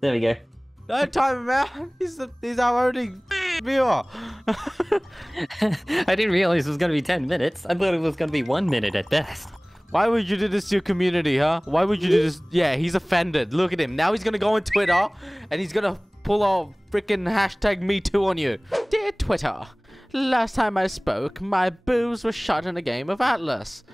There we go. Don't time him out. He's the, he's our only viewer. I didn't realize it was gonna be 10 minutes. I thought it was gonna be one minute at best. Why would you do this to your community, huh? Why would you do this? Yeah, he's offended. Look at him. Now he's gonna go on Twitter and he's gonna pull a freaking hashtag me too on you. Dear Twitter, last time I spoke, my boobs were shot in a game of Atlas.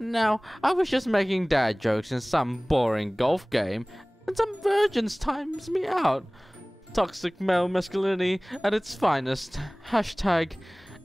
Now, I was just making dad jokes in some boring golf game, and some virgins times me out. Toxic male masculinity at its finest. Hashtag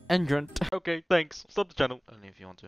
endrant. Okay, thanks. Stop the channel. Only if you want to.